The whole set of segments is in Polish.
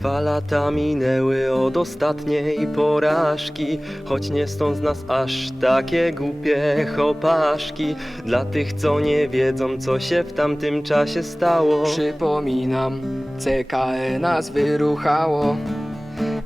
Dwa lata minęły od ostatniej porażki Choć nie są z nas aż takie głupie chopaszki Dla tych co nie wiedzą co się w tamtym czasie stało Przypominam, CKE nas wyruchało.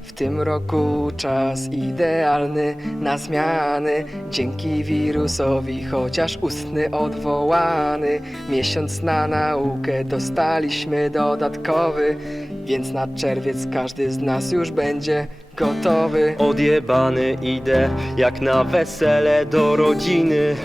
W tym roku czas idealny na zmiany. Dzięki wirusowi, chociaż ustny odwołany. Miesiąc na naukę dostaliśmy dodatkowy Więc na czerwiec każdy z nas już będzie gotowy. Odjebany idę jak na wesele do rodziny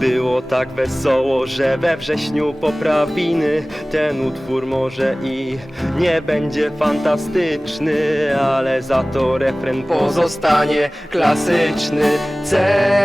Było tak wesoło, że we wrześniu poprawiny Ten utwór może i nie będzie fantastyczny Ale za to refren pozostanie klasyczny. CKE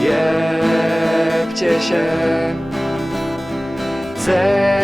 Jebcie się. CKE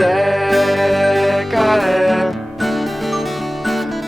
CKE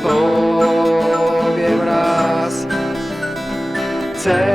Powiem raz. CKE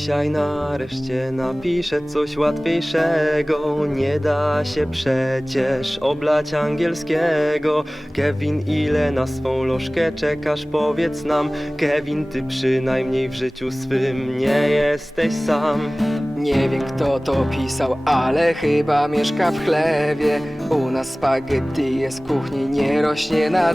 Dzisiaj nareszcie napiszę coś łatwiejszego. Nie da się przecież oblać angielskiego. Kevin, ile na swą lożkę czekasz? Powiedz nam. Kevin, ty przynajmniej w życiu swym nie jesteś sam. Nie wiem kto to pisał, ale chyba mieszka w chlewie. U nas spaghetti jest w kuchni, nie rośnie na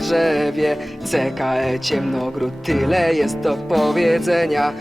drzewie. CKE ciemnogród, tyle jest do powiedzenia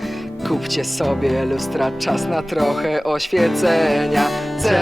Kupcie sobie lustra, czas na trochę oświecenia. CKE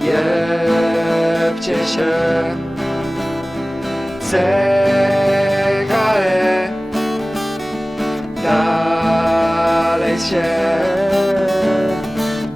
Jebcie się. CKE Dalej się.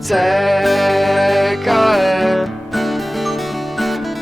CKE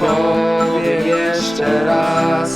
Powiem jeszcze raz.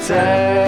CKE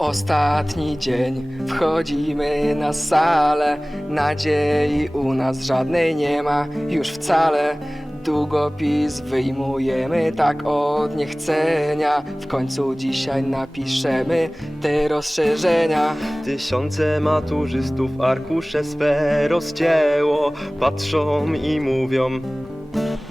Ostatni dzień, wchodzimy na salę. Nadziei u nas żadnej nie ma. Już wcale. Długopis wyjmujemy tak od niechcenia. W końcu dzisiaj napiszemy te rozszerzenia. Tysiące maturzystów arkusze swe rozcięło Patrzą i mówią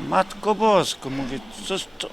Matko Bosko, mówię, co, co,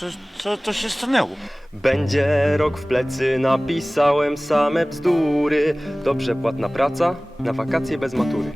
co, co to się stanęło? Będzie rok w plecy, napisałem same bzdury. Dobrze płatna praca, na wakacje bez matury.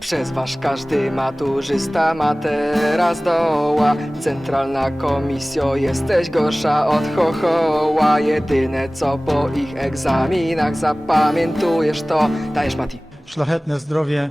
Przez wasz każdy maturzysta ma teraz doła. Centralna komisjo, jesteś gorsza od chochoła. Jedyne co po ich egzaminach zapamiętujesz to Dajesz Mati. Szlachetne zdrowie,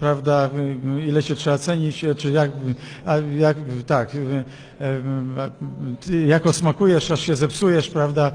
prawda, e, ile się trzeba cenić, e, czy jak, jak tak, e, e, jako smakujesz, aż się zepsujesz, prawda,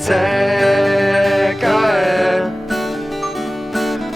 CKE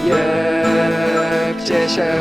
Jebcie się?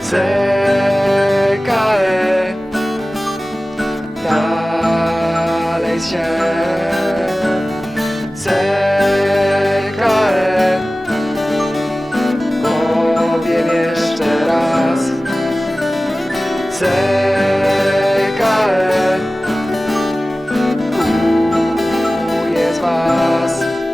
CKE